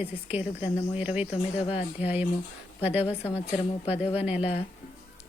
ఎజిస్కేలు గ్రంథము ఇరవై తొమ్మిదవ అధ్యాయము పదవ సంవత్సరము పదవ నెల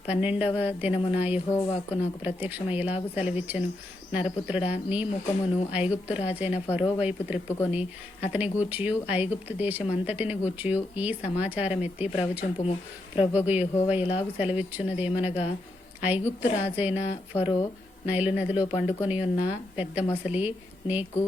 పన్నెండవ దినమున యెహోవాకు నాకు ప్రత్యక్షమై ఇలాగు సెలవిచ్చెను? నరపుత్రుడా నీ ముఖమును ఐగుప్తు రాజైన ఫరో వైపు త్రిప్పుకొని అతని గూర్చియు ఐగుప్తు దేశం అంతటిని గూర్చియు ఈ సమాచారం ఎత్తి ప్రవచింపుము. ప్రభుగు యహోవ ఇలాగు సెలవిచ్చున్నదేమనగా ఐగుప్తు రాజైన ఫరో నైలు నదిలో పండుకొని ఉన్న పెద్ద మొసలి నీకు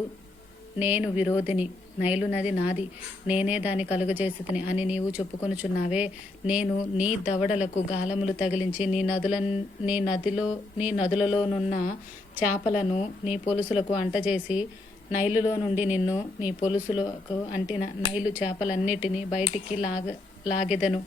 నేను విరోధిని. నైలు నది నాది. నేనే దాన్ని కలుగజేసేదని అని నీవు చెప్పుకొనుచున్నావే. నేను నీ దవడలకు గాలములు తగిలించి నీ నదుల నీ నదిలో నీ నదులలోనున్న చేపలను నీ పొలుసులకు అంటజేసి నైలులో నుండి నిన్ను నీ పొలుసులకు అంటిన నైలు చేపలన్నిటినీ బయటికి లాగ లాగెదను.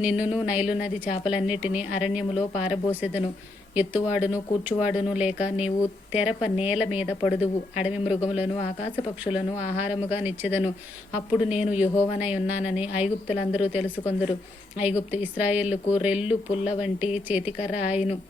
నిన్నును నైలు నది చేపలన్నిటినీ అరణ్యములో పారబోసెదను. ఎత్తువాడును కూర్చువాడును లేక నీవు తెరప నేల మీద పడుదువు. అడవి మృగములను ఆకాశ పక్షులను ఆహారముగా నిచ్చెదను. అప్పుడు నేను యహోవనై ఉన్నానని ఐగుప్తులందరూ తెలుసుకొందరు. ఐగుప్తు ఇస్రాయేళ్ళకు రెల్లు పుల్ల వంటి చేతికర్ర ఆయను.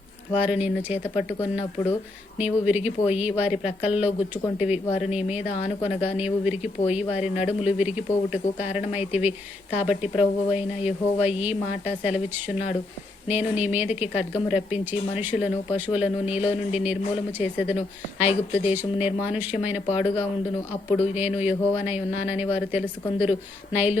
వారు నిన్ను చేత పట్టుకున్నప్పుడు నీవు విరిగిపోయి వారి ప్రక్కలలో గుచ్చుకొంటివి. వారు నీ మీద ఆనుకొనగా నీవు విరిగిపోయి వారి నడుములు విరిగిపోవుటకు కారణమైతివి. కాబట్టి ప్రభువైన యహోవ ఈ మాట సెలవిచ్చుచున్నాడు. నేను నీ మీదకి ఖడ్గము రప్పించి మనుషులను పశువులను నీలో నుండి నిర్మూలము చేసేదను. ఐగుప్తు దేశము నిర్మానుష్యమైన పాడుగా ఉండును. అప్పుడు నేను యహోవనై ఉన్నానని వారు తెలుసుకుందరు. నైలు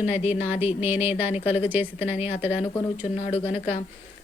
నది నాది నేనే దాని కలుగజేసేదనని అతడు అనుకొనుచున్నాడు గనుక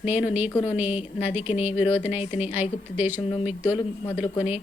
నేను నీకును నీ నదికిని విరోధినైతిని ఐగుప్తు దేశమును మిగ్దోలు మొదలుకొని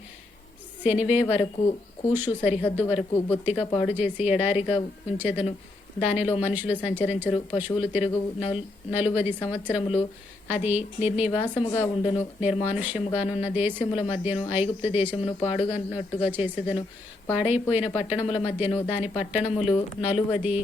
శనివే వరకు కూషు సరిహద్దు వరకు బొత్తిగా పాడు చేసి ఎడారిగా ఉంచెదను. దానిలో మనుషులు సంచరించరు పశువులు తిరుగు నలు నలువది సంవత్సరములు. అది నిర్నివాసముగా ఉండును నిర్మానుష్యముగానున్న దేశముల మధ్యను ఐగుప్తు దేశమును పాడుగన్నట్టుగా చేసేదను. పాడైపోయిన పట్టణముల మధ్యను దాని పట్టణములు నలువది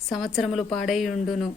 సంవత్సరములు పాడై ఉండును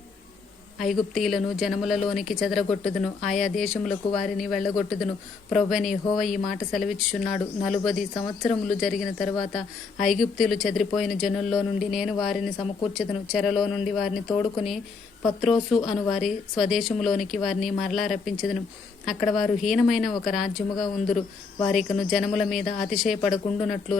ఐగుప్తీయులను జనములలోనికి చెదరగొట్టుదును. ఆయా దేశములకు వారిని వెళ్ళగొట్టుదును. ప్రభుని హోవ ఈ మాట సెలవిచ్చుచున్నాడు. నలుబది సంవత్సరములు జరిగిన తరువాత ఐగుప్తీయులు చెదిరిపోయిన జనుల్లో నుండి నేను వారిని సమకూర్చెదను. చెరలో నుండి వారిని తోడుకుని పత్రోసు అను వారి స్వదేశములోనికి వారిని మరలా రప్పించెదను. అక్కడ వారు హీనమైన ఒక రాజ్యముగా ఉందురు. వారికను జనముల మీద అతిశయపడకుండునట్లు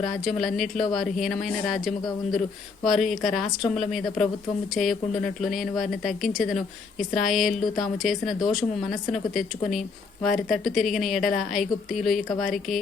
రాజ్యములన్నిటిలో వారు హీనమైన రాజ్యముగా ఉందురు. వారు ఇక రాష్ట్రముల మీద ప్రభుత్వము చేయకుండునట్లు నేను వారిని తగ్గించెదను. ఇస్రాయేళ్ళు తాము చేసిన దోషము మనస్సునకు తెచ్చుకొని వారి తట్టు తిరిగిన ఎడల ఐగుప్తీయులు ఇక వారికి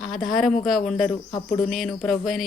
ఆధారముగా ఉండరు. అప్పుడు నేను ప్రభు అయిన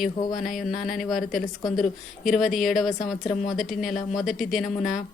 ఉన్నానని వారు తెలుసుకొందరు. ఇరవై ఏడవ సంవత్సరం మొదటి నెల మొదటి దినమున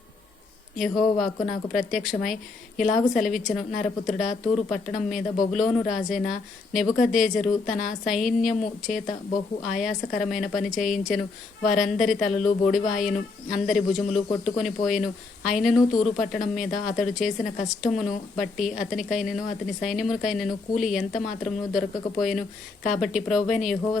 యహోవాకు నాకు ప్రత్యక్షమై ఇలాగు సెలవిచ్చను. నరపుత్రుడా తూరు పట్టణం మీద బొబులోను రాజైన నెబుకదేజరు తన సైన్యము చేత బహు ఆయాసకరమైన పని చేయించెను. వారందరి తలలు బొడివాయెను అందరి భుజములు కొట్టుకొని పోయెను. అయినను తూరు పట్టణం మీద అతడు చేసిన కష్టమును బట్టి అతనికైనను అతని సైన్యమునికైనను కూలి ఎంత మాత్రమును దొరకకపోయెను. కాబట్టి ప్రభువైన యహోవ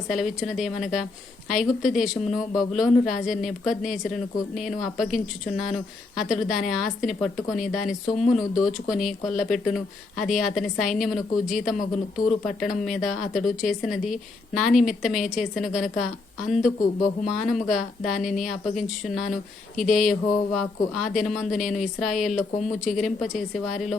సెలవిచ్చినదేమనగా ఐగుప్తు దేశమును బబులోను రాజ నెబుకద్నేజరునకు నేను అప్పగించుచున్నాను. అతడు దాని ఆస్తిని పట్టుకొని దాని సొమ్మును దోచుకొని కొల్లపెట్టును. అది అతని సైన్యమునకు జీతమగును. తూరు పట్టణం మీద అతడు చేసినది నా నిమిత్తమే చేసెను గనుక అందుకు బహుమానముగా దానిని అప్పగించుచున్నాను. ఇదే యహో వాక్కు ఆ దినమందు నేను ఇస్రాయేల్లో కొమ్ము చిగిరింపచేసి వారిలో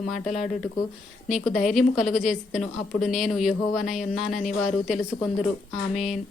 మాట్లాడుటకు నీకు ధైర్యము కలుగజేసేదను. అప్పుడు నేను యహోవనై ఉన్నానని వారు తెలుసుకొందురు. ఆమెన్.